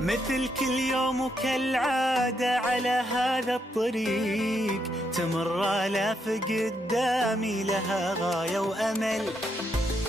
مثل كل يوم وكالعادة على هذا الطريق تمر آلاف قدامي لها غاية وأمل.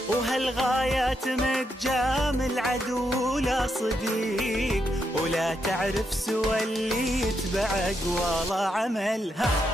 وهالغايات متجامل عدو ولا صديق؟ ولا تعرف سوى اللي يتبع أقوال عمل. ها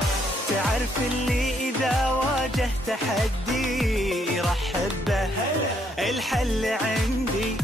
تعرف اللي إذا واجه تحدي يرحب به الحل عندي.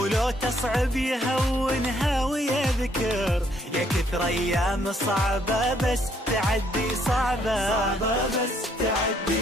ولو تصعب يهونها ويذكر يا كثر أيام صعبة بس تعدي صعبة. صعبة بس تعدي.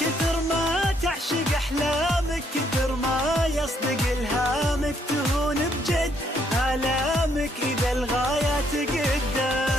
كثر ما تعشق أحلامك كثر ما يصدق إلهامك تهون بجد آلامك إذا الغايات قدامك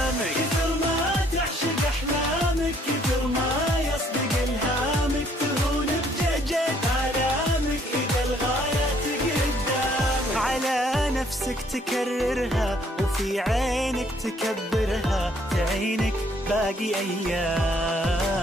نفسك تكررها وفي عينك تكبرها تعينك باقي أيامك.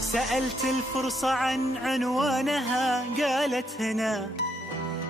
سألت الفرصة عن عنوانها قالت هنا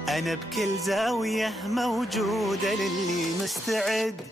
أنا بكل زاوية موجودة للي مستعد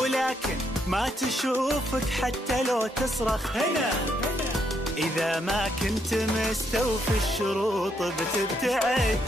ولكن ما تشوفك حتى لو تصرخ هنا. إذا ما كنت مستوفي الشروط بتبتعد.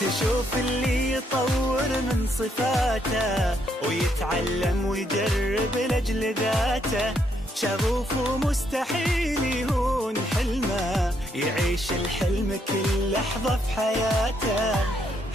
تشوف اللي يطور من صفاته ويتعلم ويجرب لأجل ذاته. شغوف ومستحيل يهون حلمه يعيش الحلم كل لحظة في حياته.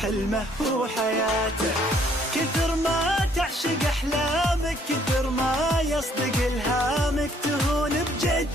حلمه هو حياته. كثر ما تعشق أحلامك كثر ما يصدق إلهامك تهون بجد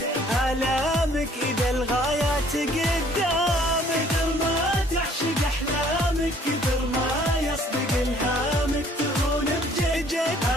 آلامك إذا الغايات قدامك كثر ما تعشق أحلامك كثر ما يصدق إلهامك تهون بجد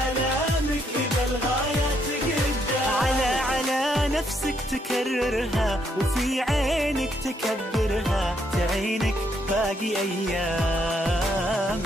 آلامك إذا الغايات قدامك على على نفسك تكررها وفي عينك تكبرها تعينك باقي أيامك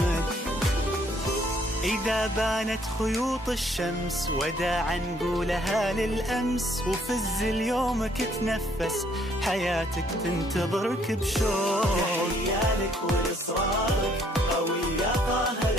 بانت خيوط الشمس وداعا نقولها للأمس. وفز اليومك تنفس حياتك تنتظرك بشوق. تحيالك وإصرارك قوي يا قاهر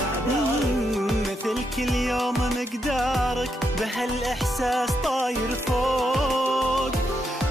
مثل كل يوم مقدارك بهالإحساس طاير فوق.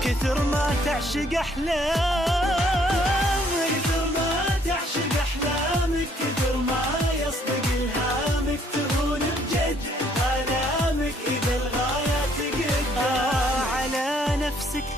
كثر ما تعشق أحلامك.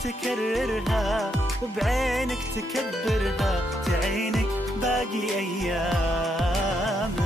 تكررها وبعينك تكبرها تعينك باقي أيامك.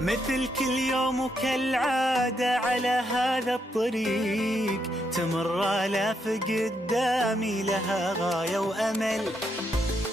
مثل كل يوم وكالعادة على هذا الطريق تمر آلاف قدامي لها غاية وأمل.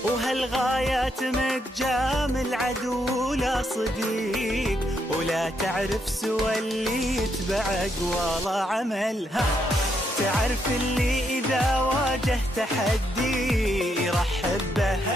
وهالغايات متجامل عدو ولا صديق ولا تعرف سوى اللي يتبع أقوال عمل ها تعرف اللي إذا واجه تحدي يرحب به.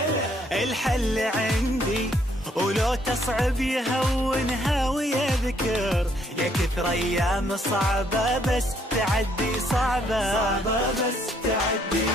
الحل عندي ولو تصعب يهونها ويذكر. يا كثر أيام صعبة بس تعدي صعبة. صعبة بس تعدي.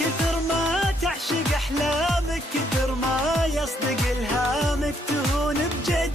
كثر ما تعشق أحلامك كثر ما يصدق إلهامك تهون بجد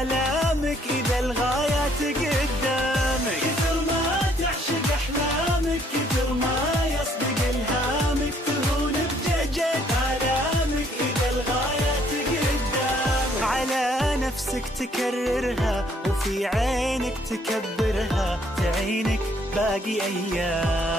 آلامك إذا الغايات قدامك كثر ما تعشق أحلامك كثر ما يصدق إلهامك تهون بجد آلامك إذا الغايات قدامك على نفسك تكررها وفي عينك تكبرها تعينك باقي أيامك.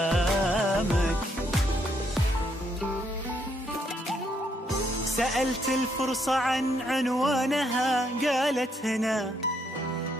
سألت الفرصة عن عنوانها قالت هنا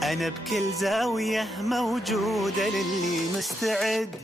أنا بكل زاوية موجودة للي مستعد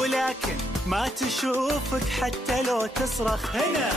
ولكن ما تشوفك حتى لو تصرخ هنا.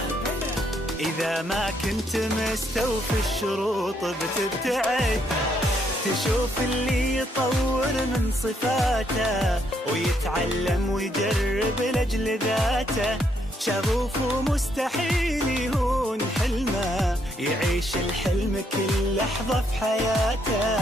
إذا ما كنت مستوفي الشروط بتبتعد تشوف اللي يطور من صفاته ويتعلم ويجرب لأجل ذاته. شغوف ومستحيل يهون حلمه يعيش الحلم كل لحظة في حياته.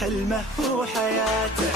حلمه هو حياته.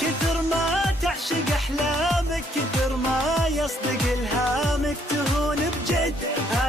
كثر ما تعشق أحلامك كثر ما يصدق إلهامك تهون بجد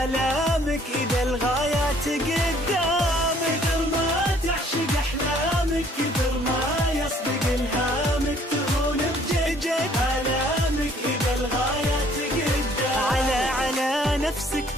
آلامك إذا الغايات قدامك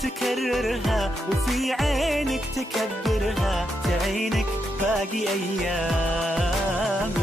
تكررها وفي عينك تكبرها تعينك باقي أيامك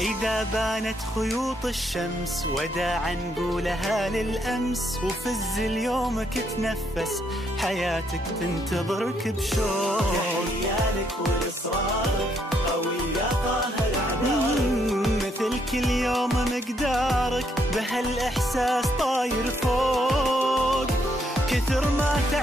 إذا بانت خيوط الشمس وداعا نقولها للأمس وفز اليومك تنفس حياتك تنتظرك بشوق. تحيالك وإصرارك قوي يا طاهر مثل كل يوم مقدارك بهالإحساس طاير فوق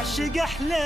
تعشق أحلامك.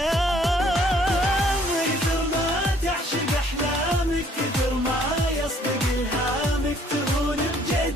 كثر ما تعشق أحلامك كثر ما يصدق إلهامك تهون بجد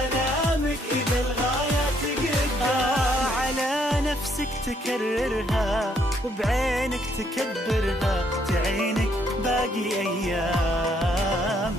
آلامك إذا الغايات قدامك آه على نفسك تكررها وبعينك تكبرها تعينك باقي أيامك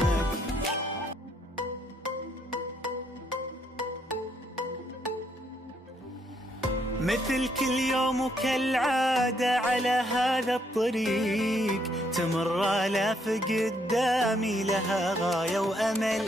مثل كل يوم وكالعادة على هذا الطريق تمر آلاف قدامي لها غاية وأمل.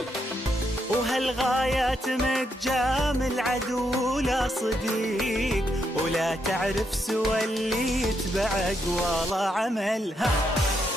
وهالغايات متجامل عدو ولا صديق؟ ولا تعرف سوى اللي يتبع أقوال عمل. ها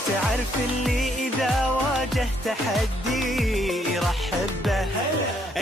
تعرف اللي إذا واجه تحدي يرحب به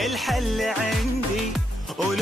الحل عندي.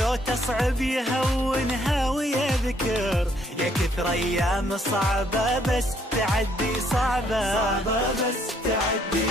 ولو تصعب يهونها ويذكر يا كثر أيام صعبة بس تعدي صعبة. صعبة بس تعدي.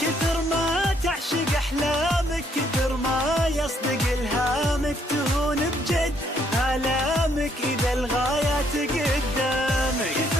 كثر ما تعشق أحلامك كثر ما يصدق إلهامك تهون بجد آلامك إذا الغايات قدامك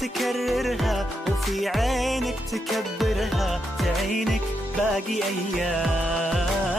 تكررها وفي عينك تكبرها تعينك باقي أيامك.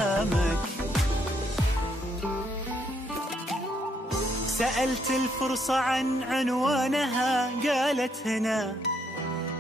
سألت الفرصة عن عنوانها قالت هنا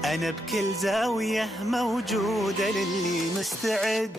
أنا بكل زاوية موجودة للي مستعد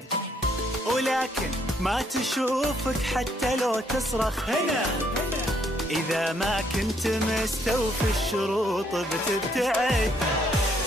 ولكن ما تشوفك حتى لو تصرخ هنا. إذا ما كنت مستوفي الشروط بتبتعد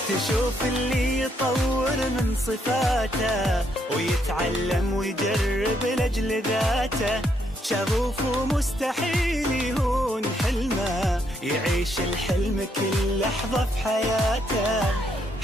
تشوف اللي يطور من صفاته ويتعلم ويجرب لأجل ذاته. شغوف ومستحيل يهون حلمه يعيش الحلم كل لحظة في حياته.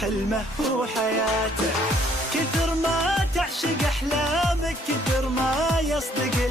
حلمه هو حياته. كثر ما تعشق أحلامك كثر ما يصدق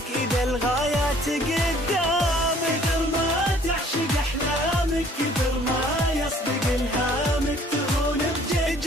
آلامك إذا الغايات قدامك كثر ما تعشق أحلامك كثر ما يصدق إلهامك. تهون بجد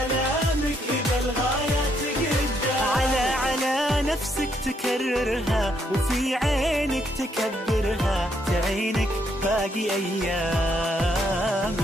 آلامك. إذا الغايات قدامك على على نفسك تكررها وفي عينك تكبرها. تعينك باقي أيامك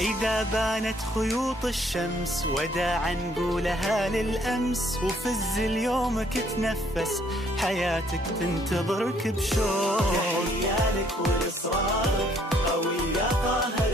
إذا بانت خيوط الشمس وداعا نقولها للأمس وفز اليومك تنفس حياتك تنتظرك بشوق. تحيالك وإصرارك قوي يا طاهر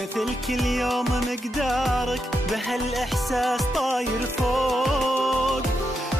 مثل كل يوم مقدارك بهالإحساس طاير فوق.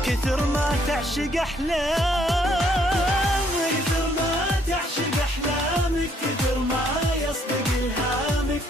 كثر ما تعشق أحلامك. كثر ما تعشق أحلامك كثر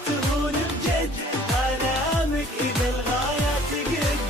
تهون بجد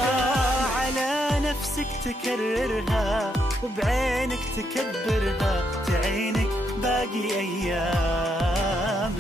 آه على نفسك تكررها وبعينك تكبرها تعينك باقي أيامك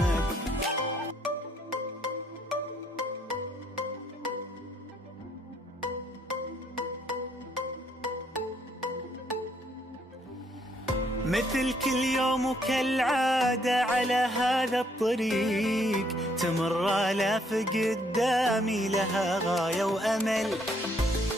كل يوم وكالعادة على هذا الطريق تمر آلاف قدامي لها غاية وأمل.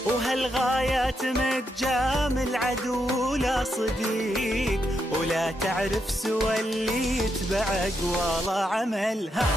وهل الغايات متجامل عدو لا صديق؟ ولا تعرف سوى اللي يتبع والله عمل. ها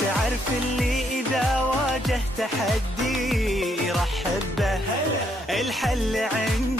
تعرف اللي إذا واجه تحدي يرحب به. الحل عندي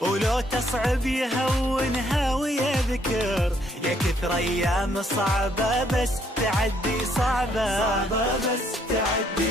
ولو تصعب يهونها ويذكر. يا كثر أيام صعبة بس تعدي صعبة. صعبة بس تعدي.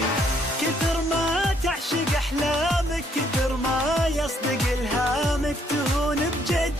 كثر ما تعشق أحلامك كثر ما يصدق إلهامك تهون بجد.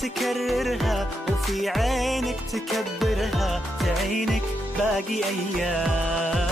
تكررها وفي عينك تكبرها تعينك باقي أيامك.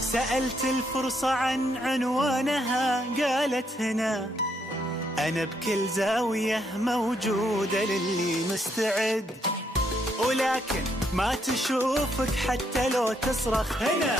سألت الفرصة عن عنوانها قالت هنا أنا بكل زاوية موجودة للي مستعد ولكن ما تشوفك حتى لو تصرخ هنا.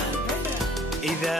إذا